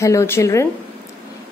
Hello children.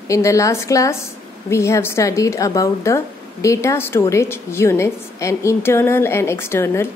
In the last class we have studied about the data storage units and internal and external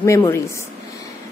memories.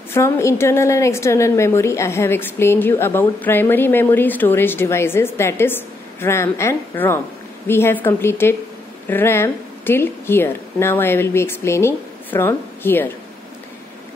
From internal and external memory I have explained you about primary memory storage devices that is RAM and ROM. We have completed RAM till here. Now I will be explaining from here.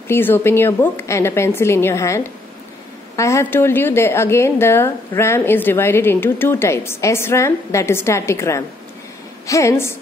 Please open your book and a pencil in your hand I have told you that again the RAM is divided into two types SRAM that is static RAM. Hence,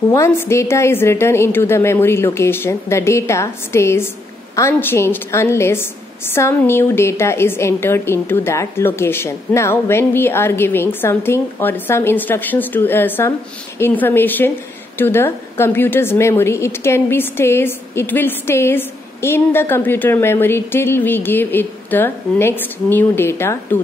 once data is written into the memory location, the data stays unchanged unless some new data is entered into that location. Now, when we are giving something or some instructions to uh, some information to the computer's memory, it can be stays, it will stays in the computer memory till we give it the next new data to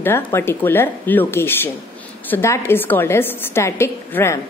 the particular location. So that is called as static RAM.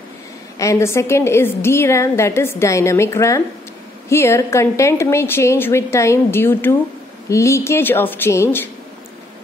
And the second is DRAM that is dynamic RAM. Here content may change with time due to leakage of change.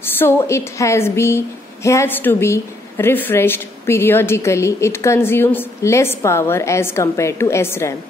So it has be has to be refreshed periodically. It consumes less power as compared to SRAM.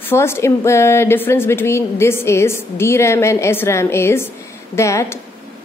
First uh, difference between this is DRAM and SRAM is that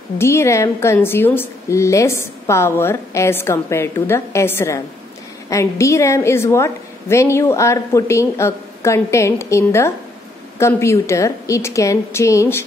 DRAM consumes less power as compared to the SRAM. And DRAM is what? When you are putting a content in the computer, it can change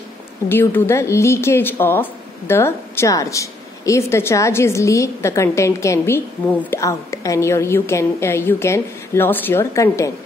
due to the leakage of the charge. If the charge is leaked, the content can be moved out and your, you can uh, you can lost your content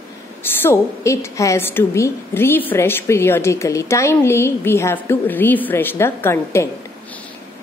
so it has to be refreshed periodically. Timely we have to refresh the content.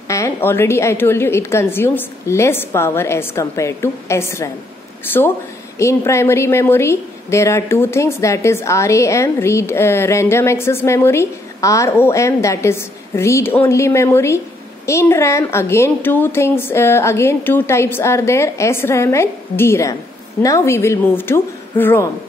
And already I told you it consumes less power as compared to SRAM so in primary memory there are two things. That is RAM read uh, random access memory. ROM that is read only memory. In RAM again two things uh, again two types are there SRAM and DRAM now we will move to ROM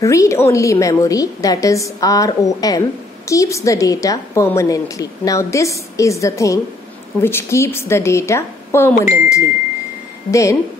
Read-only memory, that is ROM, keeps the data permanently. Now this is the thing which keeps the data permanently. Then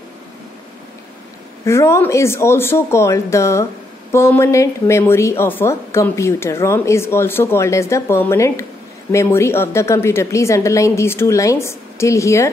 ROM is also called the permanent memory of a computer. ROM is also called as the permanent memory of the computer. Please underline these two lines till here.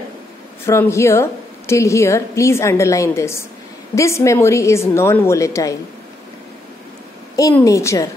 From here till here, please underline this. This memory is non-volatile in nature.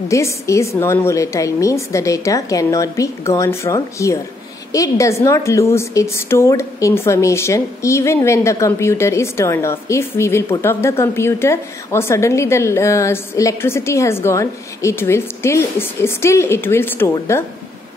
This is non-volatile means the data cannot be gone from here. It does not lose its stored information even when the computer is turned off. If we will put off the computer or suddenly the uh, electricity has gone, it will still still it will store the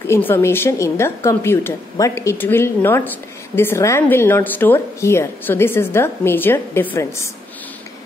information in the computer but it will not this RAM will not store here. So this is the major difference.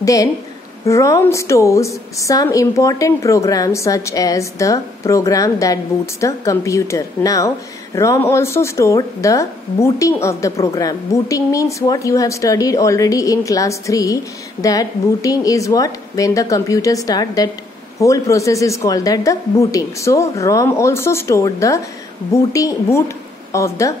Then ROM stores some important programs such as the program that boots the computer. Now, ROM also stored the booting of the program. Booting means what you have studied already in class 3 that booting is what when the computer start that whole process is called that the booting. So, ROM also stored the booting boot of the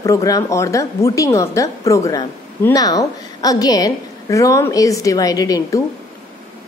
program or the booting of the program. Now, again ROM is divided into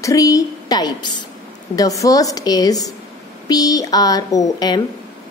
three types. The first is PROM,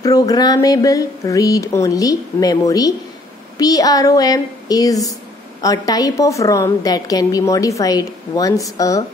Programmable Read Only Memory. PROM is a type of ROM that can be modified once a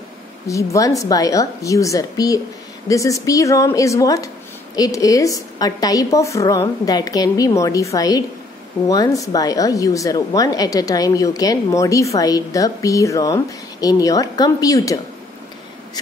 once by a user. P this is PROM is what? It is a type of ROM that can be modified once by a user. One at a time you can modify the PROM in your computer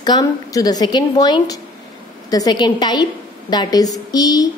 come to the second point. The second type that is EPROM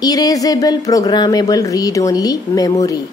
erasable programmable read only memory.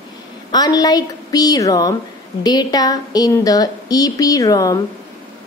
Unlike PROM data in the EPROM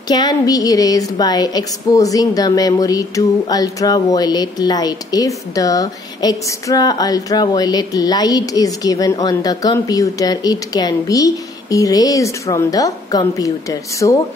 can be erased by exposing the memory to ultraviolet light. If the extra ultraviolet light is given on the computer it can be erased from the computer. So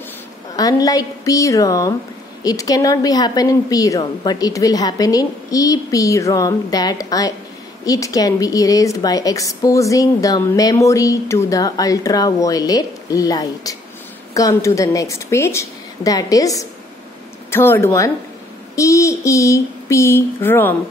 unlike PROM, it cannot be happen in PROM, but it will happen in EPROM that I it can be erased by exposing the memory to the ultraviolet light. Come to the next page. That is third one. EEPROM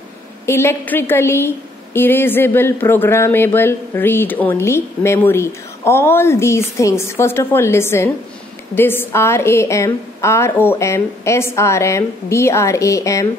electrically erasable programmable read only memory. All these things first of all listen this RAM ROM SRM DRAM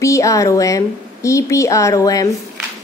PROM EPROM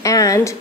and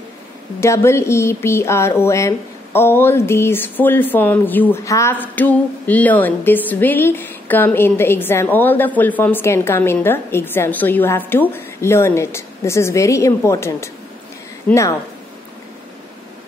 double EPROM all these full form you have to learn. This will come in the exam. All the full forms can come in the exam. So you have to learn it. This is very important. Now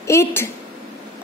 it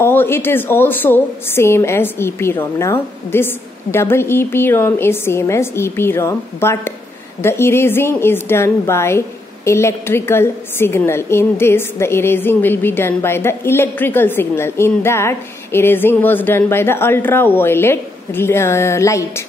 all it is also same as EPROM now this double EPROM is same as EPROM but the erasing is done by electrical signal. In this the erasing will be done by the electrical signal. In that erasing was done by the ultraviolet uh, light.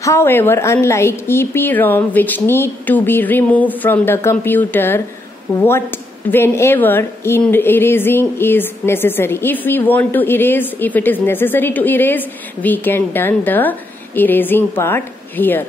However, unlike EPROM which need to be removed from the computer what whenever in erasing is necessary. If we want to erase, if it is necessary to erase, we can done the erasing part here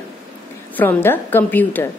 from the computer.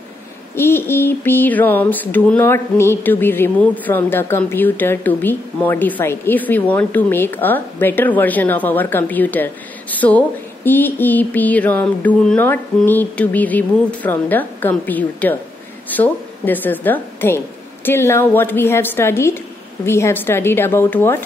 EEPROMs do not need to be removed from the computer to be modified if we want to make a better version of our computer. So EEPROM do not need to be removed from the computer. So this is the thing. Till now what we have studied? We have studied about what?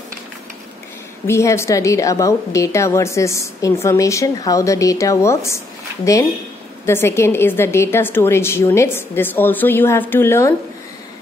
We have studied about data versus information, how the data works. Then the second is the data storage units. This also you have to learn.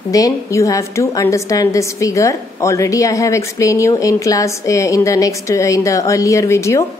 Then you have to understand this figure. Already I have explained you in class uh, in the next uh, in the earlier video.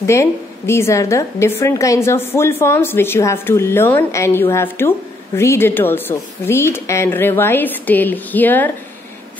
Then these are the different kinds of full forms which you have to learn and you have to read it also. Read and revise till here.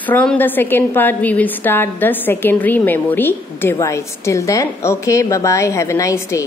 From the second part we will start the secondary memory device. Till then, okay, bye-bye. Have a nice day.